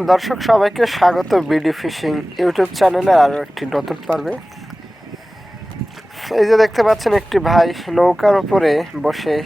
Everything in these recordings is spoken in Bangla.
দর্শক, সবাইকে স্বাগত বিডি ফিশিং ইউটিউব চ্যানেলে আরও একটি নতুন পর্বে। এই যে দেখতে পাচ্ছেন, একটি ভাই নৌকার উপরে বসে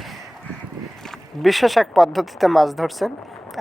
বিশেষ এক পদ্ধতিতে মাছ ধরছেন।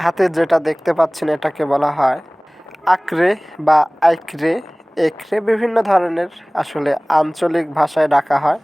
হাতে যেটা দেখতে পাচ্ছেন, এটাকে বলা হয় আকরে বা আইকরে একরে বিভিন্ন ধরনের আসলে আঞ্চলিক ভাষায় ডাকা হয়।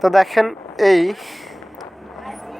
তো দেখেন, এই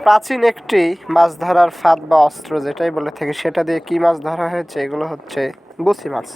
প্রাচীন একটি মাছ ধরার ফাঁদ বা অস্ত্র যেটাই বলে থাকি, সেটা দিয়ে কি মাছ ধরা হয়েছে? এগুলো হচ্ছে গুচি মাছ।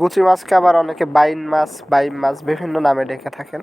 গুচি মাছকে আবার অনেকে বাইন মাছ, বাইম মাছ বিভিন্ন নামে ডেকে থাকেন।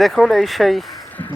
দেখুন এই সেই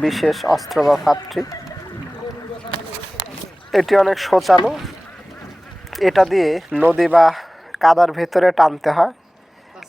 বিশেষ অস্ত্র বা ফাঁদটি। এটি অনেক সোচালো এটা দিয়ে নদী বা কাদার ভেতরে টানতে হয়।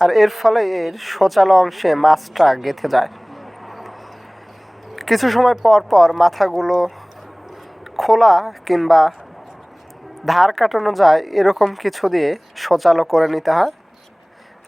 আর এর ফলে এর সোচালো অংশে মাছটা গেঁথে যায়। কিছু সময় পর পর মাথাগুলো খোলা কিংবা ধার কাটানো যায়, এরকম কিছু দিয়ে সোচালো করে নিতে হয়,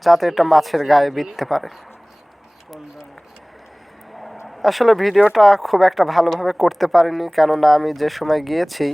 যাতে এটা মাছের গায়ে বিঁধতে পারে। আসলে ভিডিওটা খুব একটা ভালোভাবে করতে পারিনি, কেননা আমি যে সময় গিয়েছি,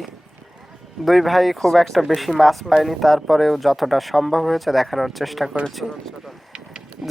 দুই ভাই খুব একটা বেশি মাছ পায়নি, তারপরেও যতটা সম্ভব হয়েছে দেখানোর চেষ্টা করেছি।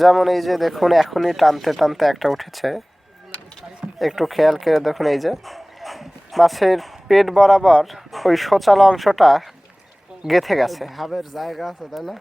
যেমন এই যে দেখুন, এখনই টানতে টানতে একটা উঠেছে। একটু খেয়াল করে দেখুন এই যে। মাছের পেট বরাবর ওই সোচালো অংশটা গেথে গেছে। হাবের জায়গা আছে তাই না?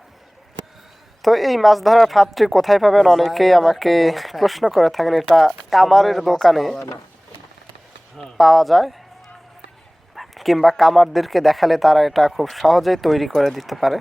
তো এই মাছ ধরার ফাঁদটি কোথায় পাবেন অনেকেই আমাকে প্রশ্ন করে থাকেন এটা কামারের দোকানে পাওয়া যায়। কিংবা কামারদেরকে দেখালে তারা এটা খুব সহজেই তৈরি করে দিতে পারে।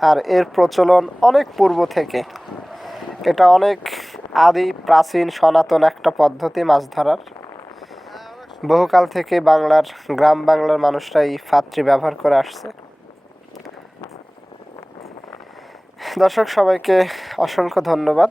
আর এর প্রচলন অনেক পূর্ব থেকে। এটা অনেক আদি প্রাচীন সনাতন একটা পদ্ধতি মাছ ধরার। বহুকাল থেকে বাংলার গ্রাম বাংলার মানুষরা এই ফাতটি ব্যবহার করে আসছে। দর্শক সবাইকে অসংখ্য ধন্যবাদ।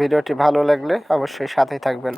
ভিডিওটি ভালো লাগলে অবশ্যই সাথেই থাকবেন।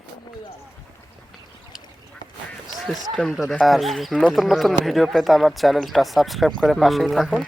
আর নতুন নতুন ভিডিও পেতে আমার চ্যানেলটা সাবস্ক্রাইব করে পাশেই থাকুন।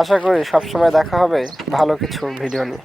আশা করি সবসময় দেখা হবে ভালো কিছু ভিডিও নিয়ে।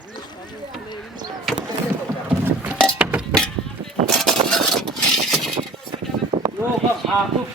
કાંદો